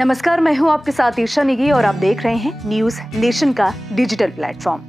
नमस्कार, मैं हूँ आपके साथ ईशा निगी और आप देख रहे हैं न्यूज़ नेशन का डिजिटल प्लेटफॉर्म।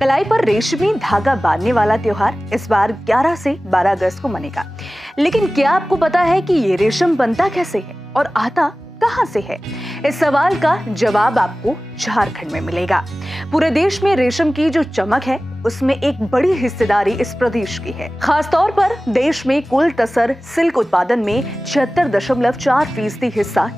कलाई पर रेशमी धागा बांधने वाला त्योहार इस बार 11 से 12 अगस्त को मनेगा। लेकिन क्या आपको पता है कि ये रेशम बनता कैसे है और आता कहाँ से है? इस सवाल का जवाब आपको झारखंड में मिलेगा। पूरे देश में रेशम की जो चमक है, उसमें एक बड़ी हिस्सेदारी इस प्रदेश की है। खासतौर पर देश में कुल तसर सिल्क उत्पादन में छिहत्तर दशमलव चार फ़ीसदी हिस्सा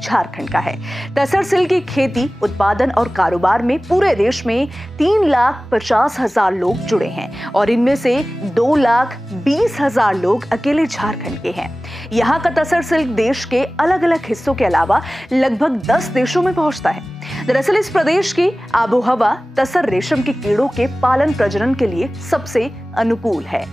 झारखंड का है। तसर सिल्क की खेती, उत्पादन और कारोबार में पूरे देश में तीन लाख पचास हज़ार लोग जुड़े हैं और इनमें से दो लाख बीस हज़ार लोग अकेले झारखंड के हैं। यहाँ का तसर सिल्क देश के अलग अलग हिस्सों के अलावा लगभग दस देशों में पहुँचता है। दरअसल इस प्रदेश की आबोहवा तसर रेशम के कीड़ों के पालन प्रजनन के लिए सबसे अनुकूल है।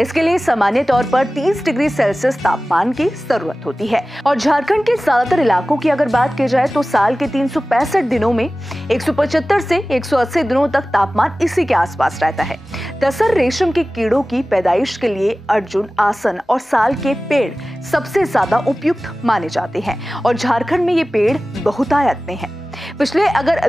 इसके लिए सामान्य तौर पर 30 डिग्री सेल्सियस तापमान की ज़रूरत होती है। और झारखंड के ज़्यादातर इलाकों की अगर बात की जाए तो साल के तीन सौ पैंसठ दिनों में 175 से 180 दिनों तक तापमान इसी के आसपास रहता है। तसर रेशम के कीड़ों की पैदाइश के लिए अर्जुन, आसन और साल के पेड़ सबसे ज़्यादा उपयुक्त माने जाते हैं। और झारखंड में ये पेड़ बहुतायत में है। पिछले अगर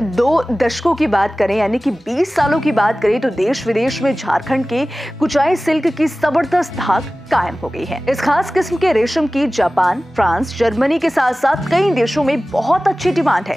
दो दशकों की बात करें, यानी कि 20 सालों की बात करें तो देश विदेश में झारखंड के कुचाई सिल्क की ज़बरदस्त धाक कायम हो गई है। इस खास किस्म के रेशम की जापान, फ्रांस, जर्मनी के साथ साथ कई देशों में बहुत अच्छी डिमांड है।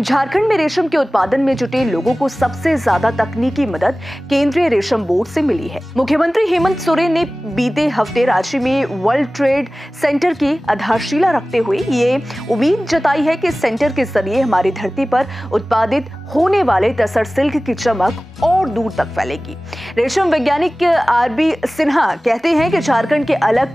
झारखंड में रेशम के उत्पादन में जुटे लोगों को सबसे ज़्यादा तकनीकी मदद केंद्रीय रेशम बोर्ड से मिली है। मुख्यमंत्री हेमंत सोरेन ने बीते हफ़्ते रांची में वर्ल्ड ट्रेड सेंटर की आधारशिला रखते हुए ये उम्मीद जताई है कि सेंटर के ज़रिए हमारी धरती पर उत्पादित होने वाले तसर सिल्क की चमक और दूर तक फैलेगी। रेशम वैज्ञानिक आर बी सिन्हा कहते हैं कि झारखंड के अलग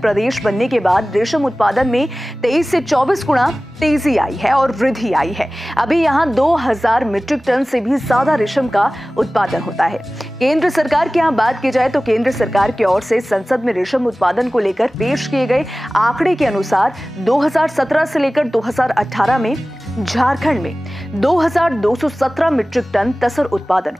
प्रदेश बनने के बाद रेशम उत्पादन में 23 से 24 गुना तेज़ी आई है और वृद्धि आई है। अभी यहाँ 2000 मीट्रिक टन से भी ज़्यादा रेशम का उत्पादन होता है। केंद्र सरकार की यहाँ बात की जाए तो केंद्र सरकार की ओर से संसद में रेशम उत्पादन को लेकर पेश किए गए आंकड़े के अनुसार 2017 से लेकर 2018 में झारखंड में 2217 मीट्रिक टन तसर उत्पादन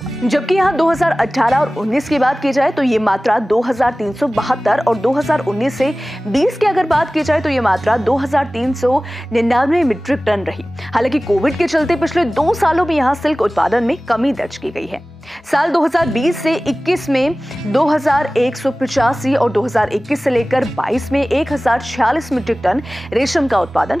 हुआ। जबकि यहाँ 2018 और 19 की बात की जाए तो ये मात्रा दो हज़ार तीन सौ बहत्तर और 2019 से 20 की अगर बात की जाए तो ये मात्रा दो हज़ार तीन सौ निन्यानवे मीट्रिक टन रही। हालाँकि कोविड के चलते पिछले दो सालों में यहाँ सिल्क उत्पादन में कमी दर्ज की गई है। साल 2020 से 21 में, दो हज़ार एक सौ पचासी और 2021 से लेकर 22 में एक हज़ार छियालीस मीट्रिक टन रेशम का उत्पादन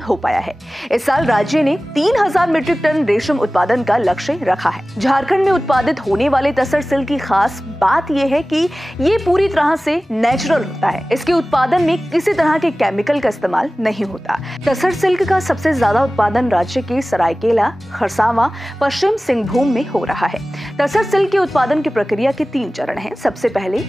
हो पाया है। इस साल राज्य ने 3000 मीट्रिक टन रेशम उत्पादन का लक्ष्य रखा है। झारखंड में उत्पादित होने वाले तसर सिल्क की खास बात यह है कि ये पूरी तरह से नेचुरल होता है। इसके उत्पादन में किसी तरह के केमिकल का इस्तेमाल नहीं होता। तसर सिल्क का सबसे ज़्यादा उत्पादन राज्य के सरायकेला, खरसावा, पश्चिम सिंहभूम में हो रहा है। तसर सिल्क के उत्पादन की प्रक्रिया के तीन चरण हैं। सबसे पहले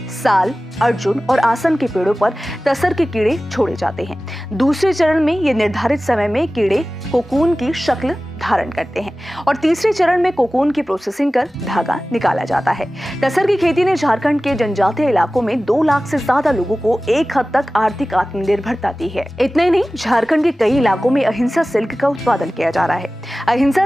साल, अर्जुन और आसन के पेड़ों पर तसर के कीड़े छोड़े जाते हैं। दूसरे चरण में ये निर्धारित समय में कीड़े कोकून की शक्ल धारण करते हैं। और तीसरे चरण में कोकून की प्रोसेसिंग कर धागा निकाला जाता है। तसर की खेती ने झारखंड के जनजातीय इलाकों में दो लाख से ज़्यादा लोगों को एक हद तक आर्थिक आत्मनिर्भरता दी है। इतने नहीं, झारखंड के कई इलाकों में अहिंसा सिल्क का उत्पादन किया जा रहा है। अहिंसा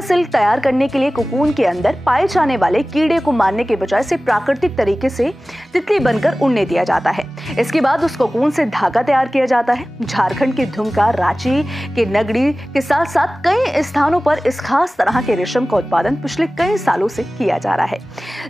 सिल्क तैयार करने के लिए कोकून के अंदर पाए जाने वाले कीड़े को मारने के बजाय से प्राकृतिक तरीके से तितली बनकर उड़ने दिया जाता है। इसके बाद उस कोकून से धागा तैयार किया जाता है। झारखंड के धुमका, रांची के नगरी के साथ साथ कई स्थानों पर इस खास तरह के रेशम का उत्पादन पिछले कई सालों से किया जा रहा है।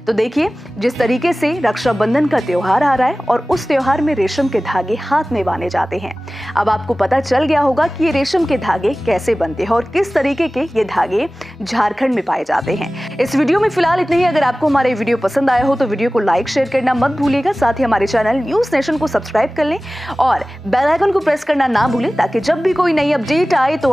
तो देखिए, जिस तरीके से रक्षाबंधन का त्यौहार आ रहा है और उस त्योहार में रेशम के धागे हाथ में बांधे जाते हैं। अब आपको पता चल गया होगा कि ये रेशम के धागे कैसे बनते हैं और किस तरीके के ये धागे झारखंड में पाए जाते हैं। इस वीडियो में फ़िलहाल इतने ही। अगर आपको हमारे वीडियो पसंद आया हो तो वीडियो को लाइक, शेयर करना मत भूलिएगा। साथ ही हमारे चैनल न्यूज़ नेशन को सब्सक्राइब कर लें और बेल आइकन को प्रेस करना ना भूलें ताकि जब भी कोई नई अपडेट आए तो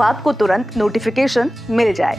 आपको तुरंत नोटिफिकेशन मिल जाए।